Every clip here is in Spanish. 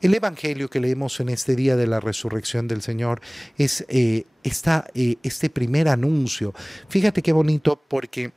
El Evangelio que leemos en este día de la resurrección del Señor es eh, este primer anuncio. Fíjate qué bonito porque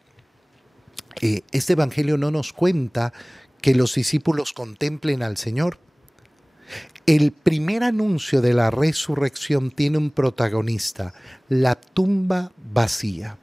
eh, este Evangelio no nos cuenta que los discípulos contemplen al Señor. El primer anuncio de la resurrección tiene un protagonista, la tumba vacía.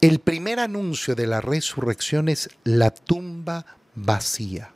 El primer anuncio de la resurrección es la tumba vacía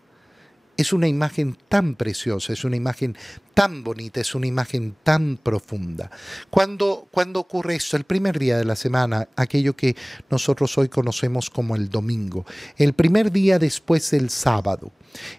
es una imagen tan preciosa, es una imagen tan bonita, es una imagen tan profunda. Cuando, cuando ocurre esto, el primer día de la semana, aquello que nosotros hoy conocemos como el domingo, el primer día después del sábado,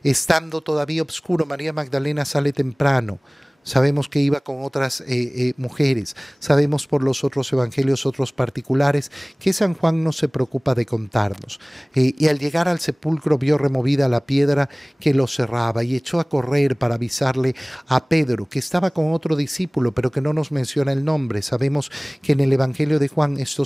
estando todavía oscuro, María Magdalena sale temprano, Sabemos que iba con otras eh, eh, mujeres. Sabemos por los otros evangelios, otros particulares, que San Juan no se preocupa de contarnos. Eh, y al llegar al sepulcro vio removida la piedra que lo cerraba y echó a correr para avisarle a Pedro, que estaba con otro discípulo, pero que no nos menciona el nombre. Sabemos que en el evangelio de Juan esto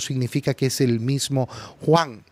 significa que es el mismo Juan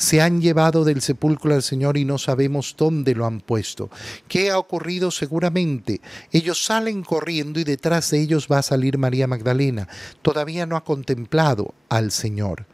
se han llevado del sepulcro al Señor y no sabemos dónde lo han puesto. ¿Qué ha ocurrido? Seguramente ellos salen corriendo y detrás de ellos va a salir María Magdalena. Todavía no ha contemplado al Señor.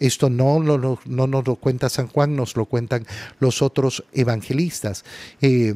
Esto no, no, no, nos lo cuenta San Juan, nos lo cuentan los otros evangelistas. Eh,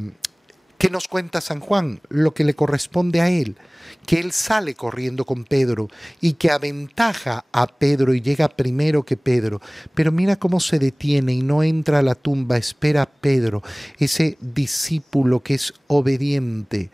¿Qué nos cuenta San Juan? Lo que le corresponde a él, que él sale corriendo con Pedro y que aventaja a Pedro y llega primero que Pedro. Pero mira cómo se detiene y no entra a la tumba, espera a Pedro, ese discípulo que es obediente,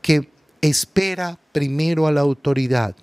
que espera primero a la autoridad,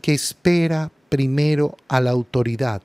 que espera primero a la autoridad,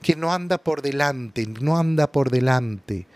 que no anda por delante, no anda por delante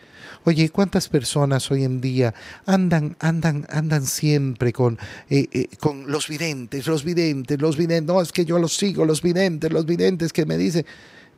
Oye, ¿cuántas personas hoy en día andan, andan, andan siempre con, eh, eh, con los videntes, los videntes, los videntes? No, es que yo los sigo, los videntes, los videntes que me dicen,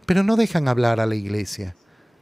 pero no dejan hablar a la iglesia.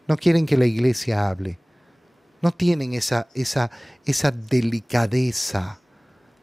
No quieren que la iglesia hable. No tienen esa, esa, esa delicadeza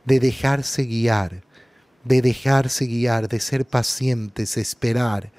de dejarse guiar, de dejarse guiar, de ser pacientes, esperar,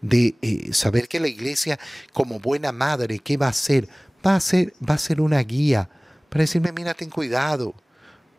de eh, saber que la iglesia, como buena madre, ¿qué va a hacer? Va a ser, va a ser una guía para decirme, mira, ten cuidado.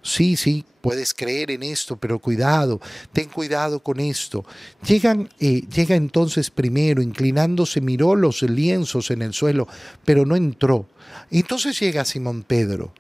Sí, sí, puedes creer en esto, pero cuidado, ten cuidado con esto. Llegan, eh, llega entonces primero, inclinándose, miró los lienzos en el suelo, pero no entró. Entonces llega Simón Pedro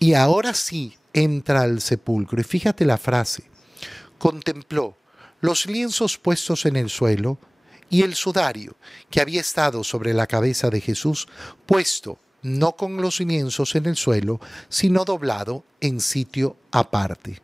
y ahora sí entra al sepulcro. Y fíjate la frase, contempló los lienzos puestos en el suelo y el sudario que había estado sobre la cabeza de Jesús, puesto no con los lienzos en el suelo, sino doblado en sitio aparte.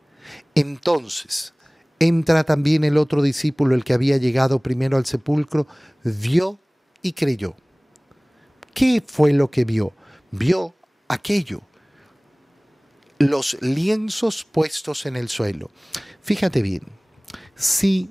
Entonces entra también el otro discípulo, el que había llegado primero al sepulcro, vio y creyó. ¿Qué fue lo que vio? Vio aquello, los lienzos puestos en el suelo. Fíjate bien, si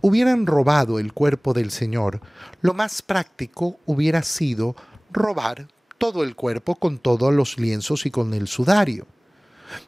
hubieran robado el cuerpo del Señor, lo más práctico hubiera sido robar todo el cuerpo con todos los lienzos y con el sudario.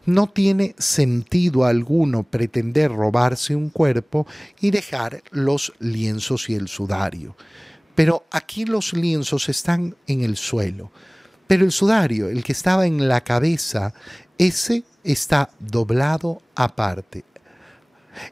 No tiene sentido alguno pretender robarse un cuerpo y dejar los lienzos y el sudario. Pero aquí los lienzos están en el suelo. Pero el sudario, el que estaba en la cabeza, ese está doblado aparte.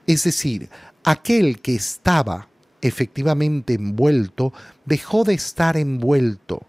Es decir, aquel que estaba efectivamente envuelto dejó de estar envuelto.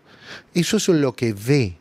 Eso es lo que ve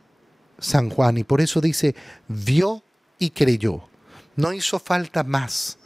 San Juan y por eso dice, vio y creyó. No hizo falta más.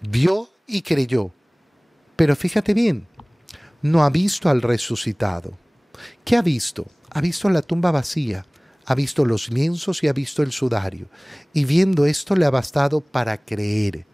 Vio y creyó. Pero fíjate bien, no ha visto al resucitado. ¿Qué ha visto? Ha visto la tumba vacía, ha visto los lienzos y ha visto el sudario. Y viendo esto le ha bastado para creer.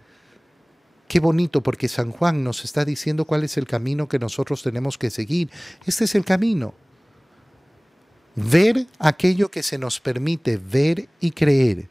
Qué bonito porque San Juan nos está diciendo cuál es el camino que nosotros tenemos que seguir. Este es el camino. Ver aquello que se nos permite ver y creer.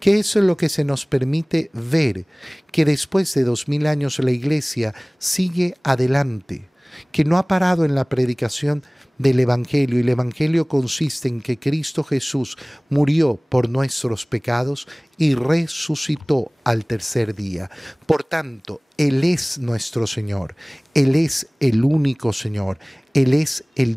¿Qué es lo que se nos permite ver? Que después de dos mil años la iglesia sigue adelante, que no ha parado en la predicación del Evangelio y el Evangelio consiste en que Cristo Jesús murió por nuestros pecados y resucitó al tercer día. Por tanto, Él es nuestro Señor, Él es el único Señor, Él es el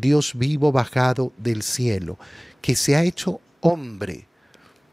Dios vivo bajado del cielo, que se ha hecho hombre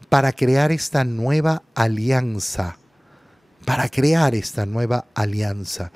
para crear esta nueva alianza, para crear esta nueva alianza.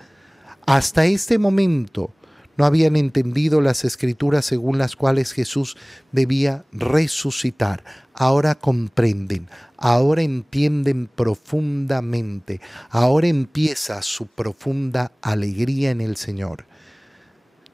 Hasta este momento no habían entendido las escrituras según las cuales Jesús debía resucitar. Ahora comprenden, ahora entienden profundamente, ahora empieza su profunda alegría en el Señor.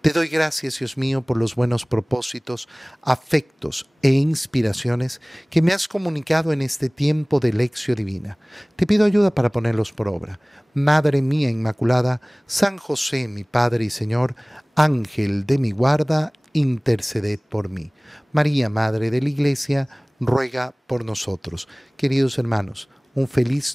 Te doy gracias, Dios mío, por los buenos propósitos, afectos e inspiraciones que me has comunicado en este tiempo de lección divina. Te pido ayuda para ponerlos por obra. Madre mía Inmaculada, San José, mi Padre y Señor, Ángel de mi guarda, interceded por mí. María, Madre de la Iglesia, ruega por nosotros. Queridos hermanos, un feliz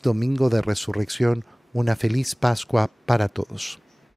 domingo de resurrección, una feliz Pascua para todos.